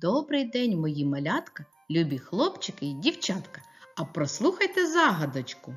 Добрий день, мої малятка, любі хлопчики і дівчатка. А прослухайте загадочку.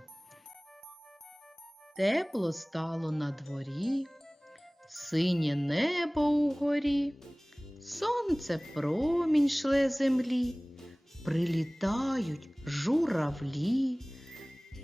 Тепло стало на дворі, синє небо угорі, сонце промінь шле землі, прилітають журавлі,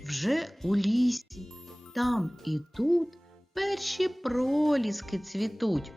вже у лісі, там і тут перші проліски цвітуть.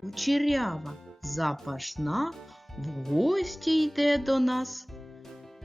Кучерява, запашна, в гості йде до нас.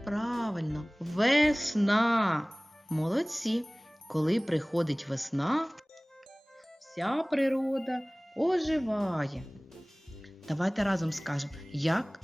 Правильно, весна. Молодці. Коли приходить весна, вся природа оживає. Давайте разом скажемо, як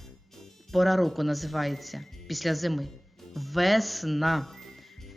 пора року називається після зими. Весна.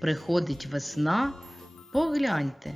Приходить весна, погляньте.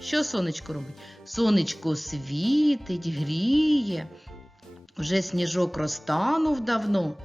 Що сонечко робить? Сонечко світить, гріє. Вже сніжок розтанув давно.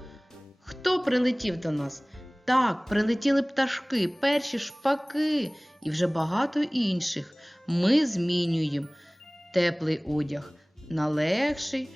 Хто прилетів до нас? Так, прилетіли пташки, перші шпаки і вже багато інших. Ми змінюємо теплий одяг на легший.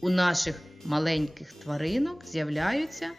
У наших маленьких тваринок з'являються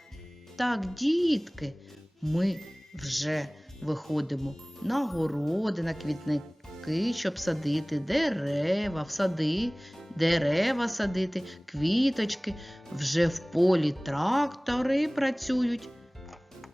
так, дітки. Ми вже виходимо на городи, на квітники, щоб садити дерева, в сади, дерева садити, квіточки. Вже в полі трактори працюють.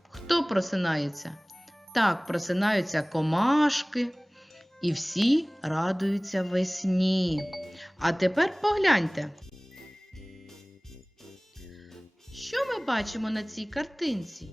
Хто просинається? Так, просинаються комашки, і всі радуються весні. А тепер погляньте. Що ми бачимо на цій картинці?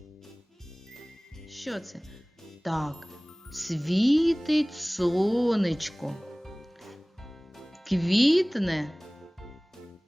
Що це? Так, світить сонечко. Квітне,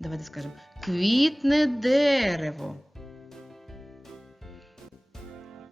давайте скажемо, квітне дерево.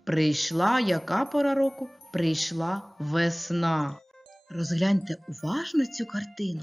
Прийшла яка пора року? Прийшла весна. Розгляньте уважно цю картину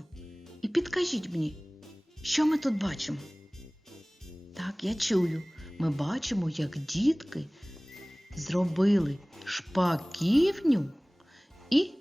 і підкажіть мені, що ми тут бачимо? Так, я чую. Ми бачимо, як дітки зробили шпаківню і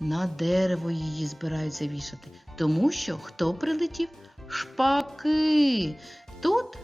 на дерево її збираються вішати. Тому що хто прилетів? Шпаки. Тут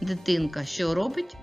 дитинка що робить?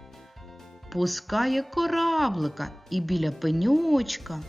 Пускає кораблика і біля пеньочка.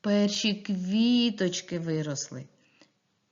Перші квіточки виросли,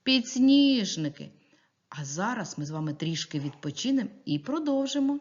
підсніжники. А зараз ми з вами трішки відпочинемо і продовжимо.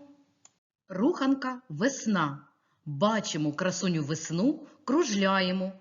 Руханка весна. Бачимо красуню весну, кружляємо.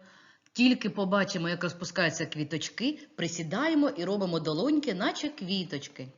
Тільки побачимо, як розпускаються квіточки, присідаємо і робимо долоньки, наче квіточки.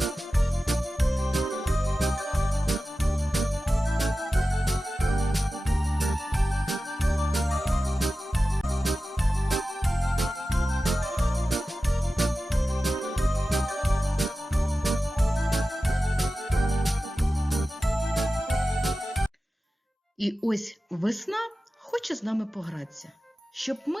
І ось весна хоче з нами погратися, щоб ми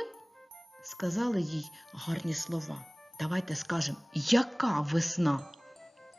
сказали їй гарні слова. Давайте скажемо, яка весна?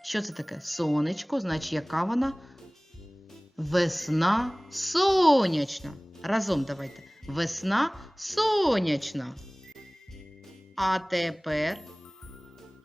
Що це таке? Сонечко, значить, яка вона? Весна сонячна. Разом давайте. Весна сонячна. А тепер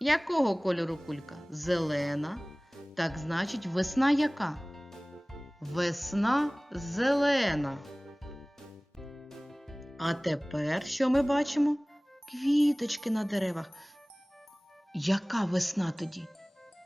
якого кольору кулька? Зелена. Так, значить, весна яка? Весна зелена. А тепер що ми бачимо? Квіточки на деревах. Яка весна тоді?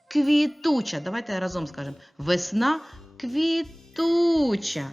Квітуча. Давайте разом скажемо. Весна квітуча.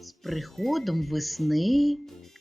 З приходом весни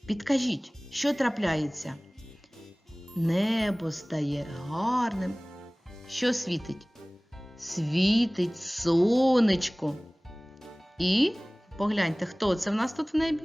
підкажіть, що трапляється? Небо стає гарним, Що світить? Світить сонечко. І погляньте, хто це в нас тут в небі?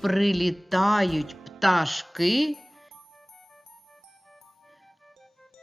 Прилітають пташки,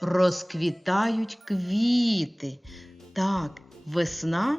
розквітають квіти. Так, весна.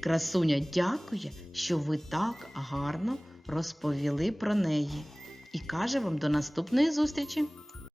Красуня дякує, що ви так гарно розповіли про неї. І каже вам до наступної зустрічі!